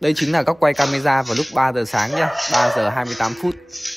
Đây chính là góc quay camera vào lúc 3 giờ sáng nhá 3 giờ 28 phút.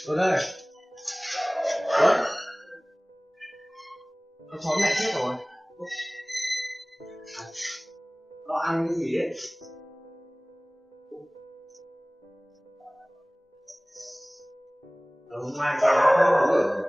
Ở đây. Ủa? Chó mẹ chết rồi. Nó ăn cái gì đấy Rồi hôm mai con nó không ngủ được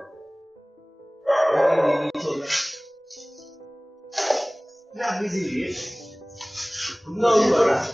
Đi đi đi đi Nó ăn cái gì đấy? Đúng đâu rồi à?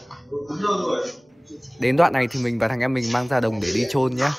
Đến đoạn này thì mình và thằng em mình mang ra đồng để đi chôn nhá.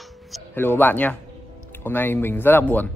Hello bạn nhá. Hôm nay mình rất là buồn.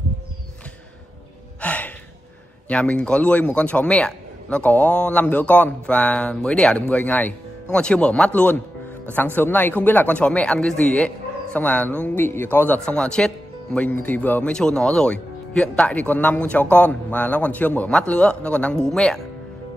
Nhà mình có nuôi một con chó mẹ. Nó có 5 đứa con và mới đẻ được 10 ngày. Nó còn chưa mở mắt luôn. Và Sáng sớm nay không biết là con chó mẹ ăn cái gì ấy. Xong là nó bị co giật, xong là chết. Mình thì vừa mới chôn nó rồi. Hiện tại thì còn 5 con chó con mà nó còn chưa mở mắt nữa. Nó còn đang bú mẹ.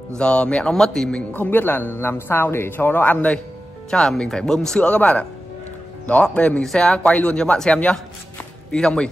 Giờ mẹ nó mất thì mình cũng không biết là làm sao để cho nó ăn đây. Chắc là mình phải bơm sữa các bạn ạ. Đó, bây giờ mình sẽ quay luôn cho bạn xem nhá. Đi theo mình.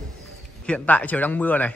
Hiện tại trời đang mưa này.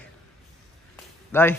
Đây.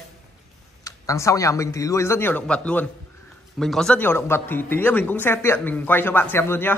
Đằng sau nhà mình thì nuôi rất nhiều động vật luôn. Mình có rất nhiều động vật thì tí nữa mình cũng sẽ tiện mình quay cho bạn xem luôn nhá.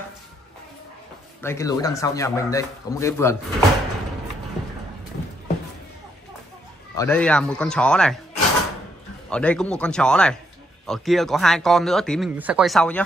Đây cái lối đằng sau nhà mình đây Có một cái vườn. Ở đây là một con chó này. Ở đây cũng một con chó này. Ở kia có hai con nữa, tí mình sẽ quay sau nhá.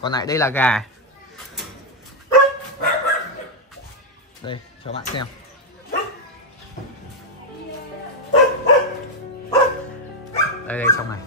Còn lại đây là gà. Đây, cho bạn xem. Đây đây trong này.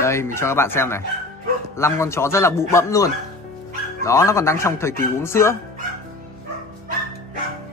Đây, mình cho các bạn xem này. Năm con chó rất là bụ bẫm luôn. Đó, nó còn đang trong thời kỳ uống sữa.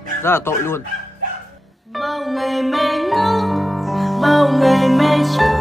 Rất là tội luôn ngày mẹ ngóng bao ngày mẹ khóc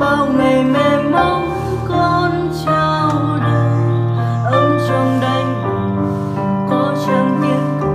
bao ngày mẹ mong con chào đời ấm trong đành có trang tiếng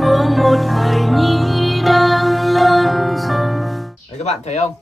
của một hài nhi đang lớn dần Đấy các bạn thấy không?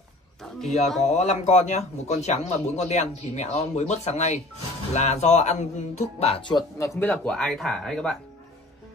Thì uh, có 5 con nhá, một con trắng và bốn con đen thì mẹ nó mới mất sáng nay là do ăn thuốc bả chuột mà không biết là của ai thả đây các bạn.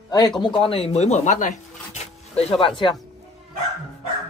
Ê có một con này mới mở mắt này. Đây cho bạn xem.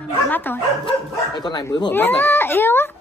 mắt rồi Đây con này mới mở mắt này. yêu á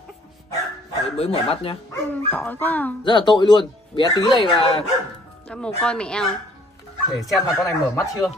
Đấy, mới mở mắt nhá. ừ, tội quá à. Rất là tội luôn. Bé tí này mà Đó mồ côi mẹ à để xem là con này mở mắt chưa.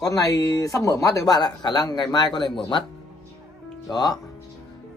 Con này sắp mở mắt đấy các bạn ạ, khả năng ngày mai con này mở mắt. Đó.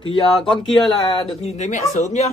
Thì uh, con kia là được nhìn thấy mẹ sớm nhá.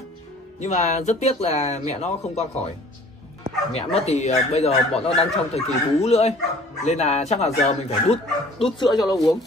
Nhưng mà rất tiếc là mẹ nó không qua khỏi. Mẹ mất thì ờ, bây giờ bọn nó đang trong thời kỳ bú nữa ấy. Nên là chắc là giờ mình phải đút đút sữa cho nó uống.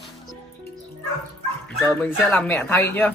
Giờ mình sẽ làm mẹ thay nhá.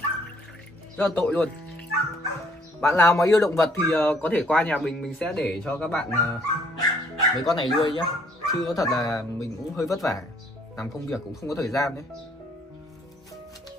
Rất là tội luôn. Bạn nào mà yêu động vật thì ờ, có thể qua nhà mình mình sẽ để cho các bạn ờ, mấy con này nuôi nhá. Chứ nói thật là mình cũng hơi vất vả. Làm công việc cũng không có thời gian đấy.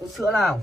đút sữa nào?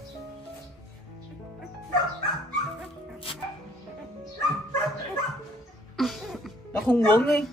Nó không uống đi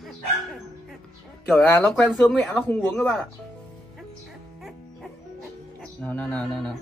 kiểu là nó quen sữa mẹ nó không uống các bạn ạ. Nào nào nào nào nào.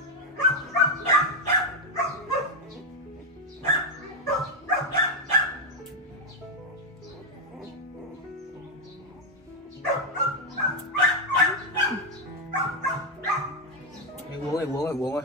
Uống rồi uống rồi uống rồi.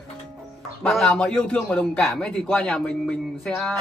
Bạn nào mà yêu thương và đồng cảm ấy thì qua nhà mình mình sẽ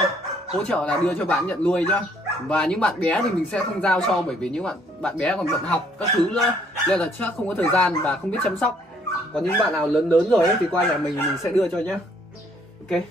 hỗ trợ là đưa cho bạn nhận nuôi nhá và những bạn bé thì mình sẽ không giao cho bởi vì những bạn bạn bé còn bận học các thứ nữa. Nên là chắc không có thời gian và không biết chăm sóc. Còn những bạn nào lớn lớn rồi ấy, thì qua nhà mình mình sẽ đưa cho nhá. Ok.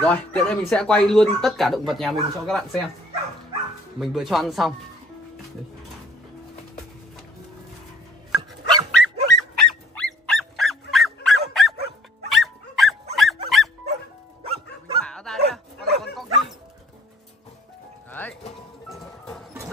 Rồi tiện đây mình sẽ quay luôn tất cả động vật nhà mình cho các bạn xem. Mình vừa cho ăn xong. Đấy.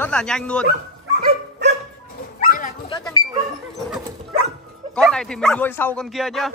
Rất là nhanh luôn. Đây là con chó chân cùi con này thì mình nuôi sau con kia nhá.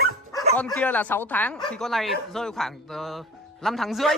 Con kia là 6 tháng thì con này rơi khoảng uh, 5 tháng rưỡi.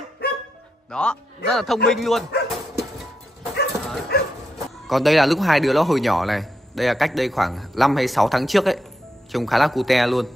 Đó rất là thông minh luôn. Còn đây là lúc hai đứa nó hồi nhỏ này. Đây là cách đây khoảng 5 hay 6 tháng trước ấy. Trông khá là cute luôn.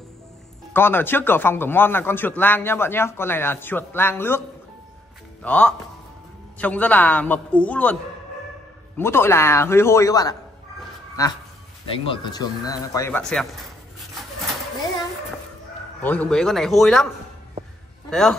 Con ở trước cửa phòng của Mon là con chuột lang nhá bạn nhá. Con này là chuột lang nước đó. Trông rất là mập ú luôn mỗi tội là hơi hôi các bạn ạ. Nào để anh mở cửa ra quay cho bạn xem. Ôi không bế con này hôi lắm. Thấy không?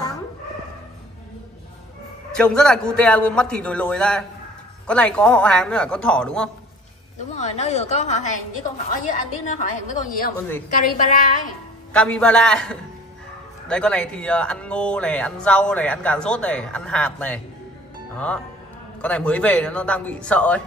Trông rất là cute luôn mắt thì lồi lồi ra. Con này có họ hàng với cả con thỏ đúng không? Đúng rồi nó vừa có họ hàng với con thỏ với anh biết nó họ hàng với con gì không? Con gì? caribara ấy. Capybara. Đây con này thì ờ, ăn ngô này, ăn rau này, ăn cà rốt này, ăn hạt này. Đó Con này mới về nó đang bị sợ ấy.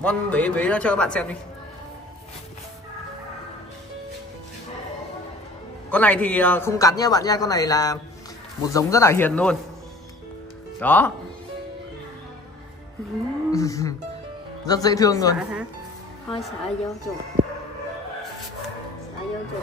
Mon bế bế nó cho các bạn xem đi. Con này thì ờ, không cắn nha bạn nha Con này là một giống rất là hiền luôn. Đó. Rất dễ thương luôn. Hả? Thôi sợ vô chuột. Sợ vô chuột.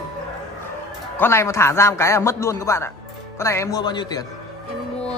Con này mà thả ra một cái là mất luôn các bạn ạ. Con này em mua bao nhiêu tiền? em mua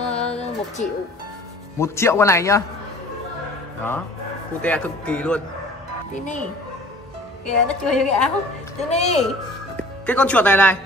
một triệu một triệu con này nhá. Đó. Cute cực kỳ luôn. Tini. Kìa nó chui vô cái áo. Tini. Cái con chuột này này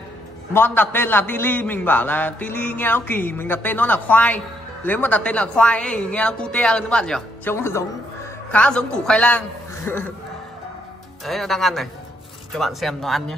Mon đặt tên là Tili Mình bảo là Tili nghe nó kỳ Mình đặt tên nó là khoai. Nếu mà đặt tên là khoai ấy thì nghe nó cute hơn các bạn nhỉ? Trông nó giống Khá giống củ khoai lang. Đấy nó đang ăn này. Cho bạn xem nó ăn nhé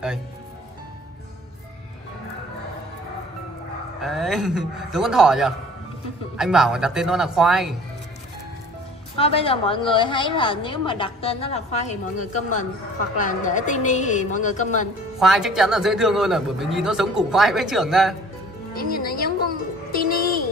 Đây Đấy Giống con thỏ nhỉ Anh bảo đặt tên nó là khoai. Thôi bây giờ mọi người thấy là nếu mà đặt tên nó là khoai thì mọi người comment Hoặc là để Tini thì mọi người comment. Khoai chắc chắn là dễ thương hơn rồi Bởi vì nhìn nó giống củ khoai với trưởng ra. Em nhìn nó giống con Tini.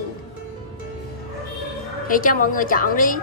Thì cho mọi người chọn đi.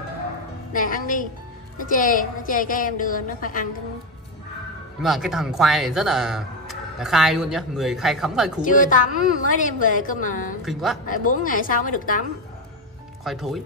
Nè ăn đi. Nó chê, nó chê các em đưa nó phải ăn cái Nhưng mà cái thằng khoai này rất là là khai luôn nhá Người khai khắm khai khú Chưa lên. tắm mới đem về cơ mà. Kinh quá. Phải 4 ngày sau mới được tắm. Khoai thối.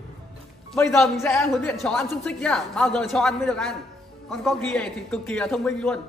Bây giờ mình sẽ huấn luyện chó ăn xúc xích nhá. Bao giờ cho ăn mới được ăn? Con con kia này thì cực kỳ là thông minh luôn.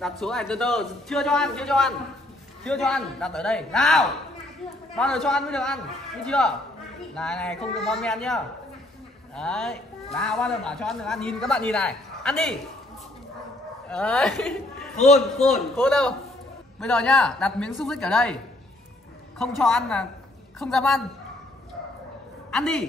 Đặt xuống này từ từ. Chưa cho ăn, chưa cho ăn. Chưa cho ăn, đặt ở đây. Nào! Bao giờ cho ăn mới được ăn? Biết chưa? Này này, không được mon men nhá. Đấy. Nào, bao giờ bảo cho ăn được ăn? Nhìn các bạn nhìn này. Ăn đi. Đấy Khôn, khôn, khôn đâu? Bây giờ nhá, đặt miếng xúc xích ở đây. Không cho ăn là không dám ăn. Ăn đi.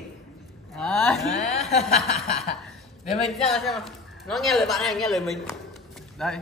Đấy. Để mình xem xem nó nghe lời bạn hay nghe lời mình? Đây.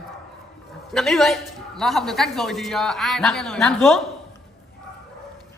Nằm đi vậy. Nó học được cách rồi thì ờ, ai nó nghe lời nằm xuống.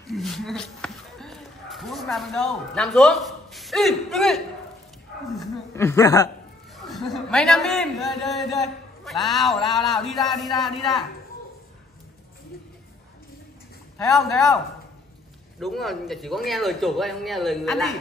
Cũng không làm được đâu. Nằm xuống. Im đứng đi Mày nằm im. Đây đây đây Nào nào nào đi ra đi ra đi ra. Thấy không thấy không? Đúng rồi chỉ có nghe lời chủ thôi không nghe lời người Ăn lạ. đi.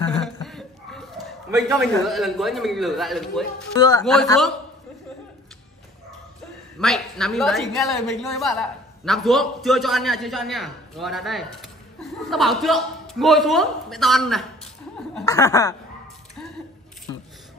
Mình cho mình thử lại lần cuối nhưng mình thử lại lần cuối. Ngồi ngồi xuống. Mày nằm im Nó đấy. chỉ nghe lời mình thôi các bạn ạ. Nằm xuống chưa cho ăn nha chưa cho ăn nha. Rồi đặt đây. Tao bảo chưa ngồi xuống. Mẹ tao ăn này.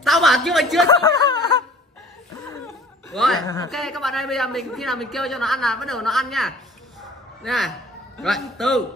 Tao bảo chưa mày chưa rồi ok các bạn ơi bây giờ mình khi nào mình kêu cho nó ăn là bắt đầu nó ăn nha. Nè rồi từ.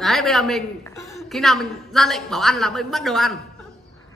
Đấy bây giờ mình khi nào mình ra lệnh bảo ăn là mình bắt đầu ăn.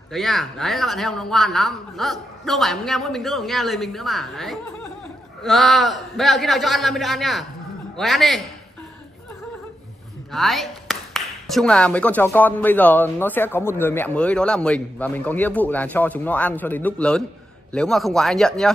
Đấy nha đấy các bạn thấy không nó ngoan lắm. Nó đâu phải nghe mỗi mình đâu nghe lời mình nữa mà đấy. Ờ, bây giờ khi nào cho ăn là mình được ăn nha. Rồi ăn đi. Đấy. Chung là mấy con chó con bây giờ nó sẽ có một người mẹ mới đó là mình. Và mình có nghĩa vụ là cho chúng nó ăn cho đến lúc lớn. Nếu mà không có ai nhận nhá.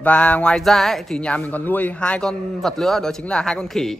Và ngoài ra ấy, thì nhà mình còn nuôi hai con vật nữa Đó chính là hai con khỉ.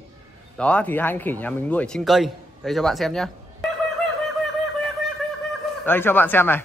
Đó thì hai con khỉ nhà mình nuôi ở trên cây. Đây cho bạn xem nhé Đây cho bạn xem này.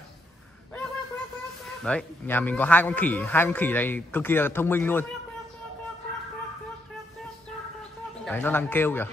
Đấy, nhà mình có hai con khỉ. Hai con khỉ này cực kỳ là thông minh luôn. Đấy, nó đang kêu kìa.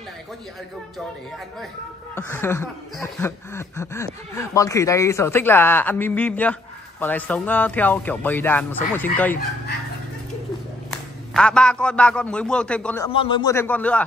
Bọn khỉ này sở thích là ăn mim mim nhá. Bọn này sống ờ, theo kiểu bầy đàn mà sống ở trên cây. À ba con, ba con mới mua thêm con nữa. Mon mới mua thêm con nữa à?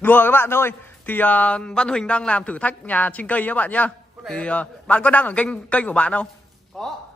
Đùa các bạn thôi. Thì ờ, Văn Huỳnh đang làm thử thách nhà trên cây nhá bạn nhá. Thì ờ, bạn có đăng ở kênh kênh của bạn không? có.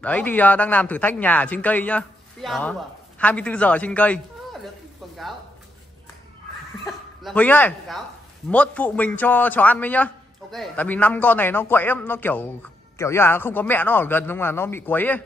Đấy thì ờ, đang làm thử thách nhà trên cây nhá. Đó. à 24 giờ trên cây. Huỳnh ơi! Mốt phụ mình cho chó ăn với nhá. Ok. Tại vì năm con này nó quậy lắm Nó kiểu kiểu như là không có mẹ nó ở gần không mà nó bị quấy ấy